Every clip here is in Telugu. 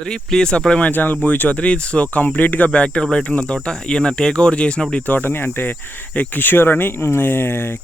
Chowdary please subscribe my channel Bhuvi Chowdary so కంప్లీట్గా బ్యాక్టీరియల్ బ్లైట్ ఉన్న తోట ఈయన టేక్ ఓవర్ చేసినప్పుడు ఈ తోటని అంటే కిషోర్ అని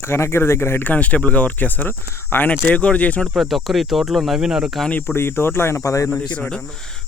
కనకగిరి దగ్గర హెడ్ కానిస్టేబుల్గా వర్క్ చేస్తారు. ఆయన టేక్ ఓవర్ చేసినప్పుడు ప్రతి ఒక్కరు ఈ తోటలో నవ్వినారు. కానీ ఇప్పుడు ఈ తోటలో ఆయన పదహైదు నుంచి ఇస్తున్నాడు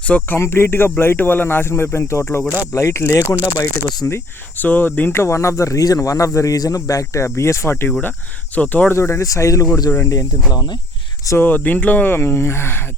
సో కంప్లీట్గా బ్లైట్ వల్ల నాశనం అయిపోయిన తోటలో కూడా బ్లైట్ లేకుండా బయటకు వస్తుంది. సో దీంట్లో one of the reason one of the reason back BS forty కూడా. సో తోట చూడండి సైజులు కూడా చూడండి ఎంత ఇంతలా ఉన్నాయి. సో దీంట్లో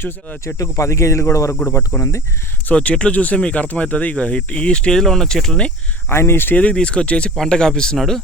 చూసే చెట్టుకు పది కేజీలు కూడా వరకు కూడా పట్టుకుని ఉంది. సో చెట్లు చూస్తే మీకు అర్థమవుతుంది ఇక ఈ స్టేజ్లో ఉన్న చెట్లని ఆయన ఈ స్టేజ్కి తీసుకొచ్చేసి పంట కాపిస్తున్నాడు.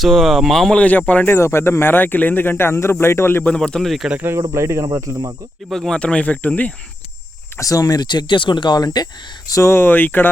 సో మామూలుగా చెప్పాలంటే ఇది పెద్ద మెరాకిల్ ఎందుకంటే అందరూ బ్లైట్ వల్ల ఇబ్బంది పడుతున్నారు. ఇక్కడెక్కడ కూడా బ్లైట్ కనపడట్లేదు మాకు. ఈ బగ్ మాత్రమే ఎఫెక్ట్ ఉంది. సో మీరు చెక్ చేసుకుంటూ కావాలంటే. సో ఇక్కడ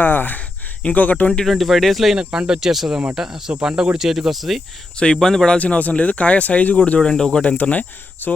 ఇంకొక ట్వంటీ ట్వంటీ ఫైవ్ డేస్లో ఈయన పంట వచ్చేస్తుంది అనమాట సో పంట కూడా చేతికి వస్తుంది సో ఇబ్బంది పడాల్సిన అవసరం లేదు. కాయ సైజు కూడా చూడండి ఒకటి ఎంత ఉన్నాయి. సో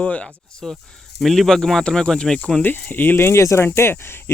సో మిల్లీ బగ్ మాత్రమే కొంచెం ఎక్కువ ఉంది. వీళ్ళు ఏం చేశారంటే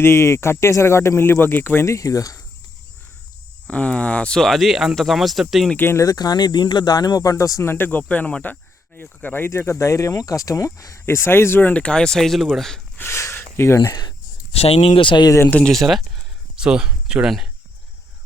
ఇది కట్టేశారు కాబట్టి మిల్లీ బగ్ ఎక్కువైంది. ఇక సో అది అంత సమస్య తప్పితే ఇంకేం లేదు. కానీ దీంట్లో దానిమ్మ పంట వస్తుందంటే గొప్ప అనమాట ఈ యొక్క రైతు యొక్క ధైర్యము కష్టము. ఈ సైజు చూడండి కాయ సైజులు కూడా. ఇగండి షైనింగ్ సైజ్ ఎంత చూసారా? సో చూడండి.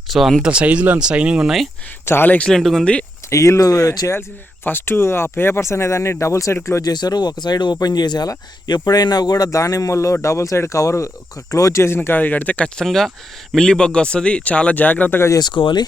సో అంత సైజులో అంత షైనింగ్ ఉన్నాయి. చాలా ఎక్సలెంట్గా ఉంది వీళ్ళు చేయాల్సింది ఫస్ట్ ఆ పేపర్స్ అనేదాన్ని డబుల్ సైడ్ క్లోజ్ చేశారు. ఒక సైడ్ ఓపెన్ చేసేయాలా. ఎప్పుడైనా కూడా దానిమ్మల్లో డబుల్ సైడ్ కవర్ క్లోజ్ చేసిన కడితే ఖచ్చితంగా మిల్లీ బగ్ వస్తుంది. చాలా జాగ్రత్తగా చేసుకోవాలి.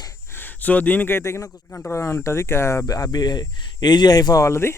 సో దీనికైతే కంట్రోల్ ఉంటుంది. ఏజీ హైఫా వాళ్ళది.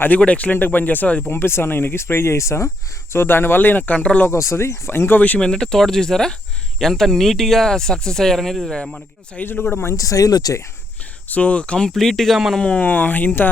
అది కూడా ఎక్సలెంట్గా పనిచేస్తారు అది పంపిస్తాను. ఈయనకి స్ప్రే చేయిస్తాను. సో దానివల్ల ఈయన కంట్రోల్లోకి వస్తుంది. ఇంకో విషయం ఏంటంటే తోట చూసారా? ఎంత నీట్గా సక్సెస్ అయ్యారనేది మనకి సైజులు కూడా మంచి సైజులు వచ్చాయి. సో కంప్లీట్గా మనము ఇంత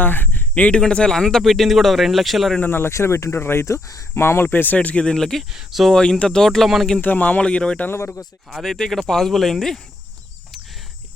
నీట్గా ఉంటే సైజులు అంతా పెట్టింది కూడా ఒక రెండు లక్షల రెండున్నర లక్షలు పెట్టింటాడు రైతు. మామూలు పెస్టిసైడ్స్కి దీనికి సో ఇంత తోటలో మనకి ఇంత మామూలుగా ఇరవై టన్నుల వరకు వస్తాయి అదైతే ఇక్కడ పాసిబుల్ అయింది.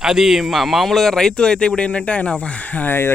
అది మా మామూలుగా రైతు అయితే ఇప్పుడు ఏంటంటే ఆయన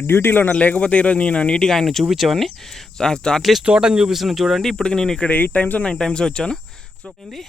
డ్యూటీలో ఉన్నారు. లేకపోతే ఈరోజు నేను నీట్గా ఆయన చూపించేవాడిని. అట్లీస్ట్ తోటని చూపిస్తున్నాను చూడండి. ఇప్పటికి నేను ఇక్కడ ఎయిట్ టైమ్స్ నైన్ టైమ్స్ వచ్చాను. సో ఏంది?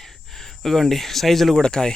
ఇదిగోండి సైజులు కూడా కాయ.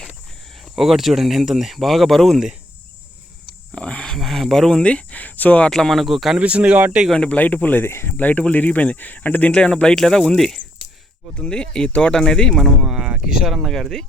ఒకటి చూడండి ఎంత ఉంది? బాగా బరువు ఉంది. బరువు ఉంది. సో అట్లా మనకు కనిపిస్తుంది కాబట్టి ఇగోండి బ్లైట్ పుల్ ఇది. బ్లైట్ పుల్ ఇరిగిపోయింది. అంటే దీంట్లో ఏమైనా బ్లైట్ లేదా? ఉంది. పోతుంది. ఈ తోట అనేది మనం కిషోర్ అన్న గారిది.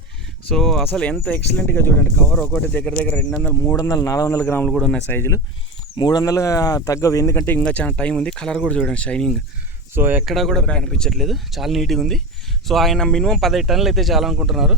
సో అసలు ఎంత ఎక్సలెంట్గా చూడండి. కవర్ ఒకటి దగ్గర దగ్గర రెండు వందలు మూడు వందలు నాలుగు వందల గ్రాములు కూడా ఉన్నాయి సైజులు. మూడు వందలు తగ్గవు. ఎందుకంటే ఇంకా చాలా టైం ఉంది. కలర్ కూడా చూడండి షైనింగ్ సో ఎక్కడా కూడా కనిపించట్లేదు. చాలా నీట్గా ఉంది. సో ఆయన మినిమం పదహైదు టన్నులు అయితే చాలా అనుకుంటున్నారు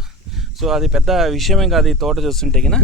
సో అది పెద్ద విషయమే కాదు ఈ తోట చూస్తుంటే కినా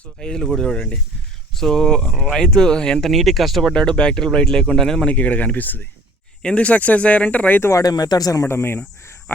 సో సైజులు కూడా చూడండి. సో రైతు ఎంత నీట్గా కష్టపడ్డాడు బ్యాక్టీరియల్ బ్లైట్ లేకుండా అనేది మనకి ఇక్కడ కనిపిస్తుంది. ఎందుకు సక్సెస్ అయ్యారంటే రైతు వాడే మెథడ్స్ అనమాట మెయిన్.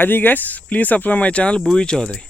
అది guys please subscribe my channel Bhuvi Chowdary